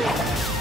Let's.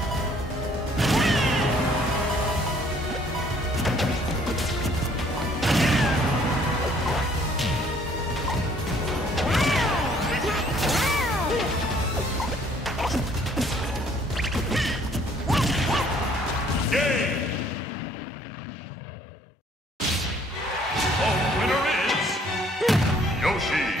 Yoshi.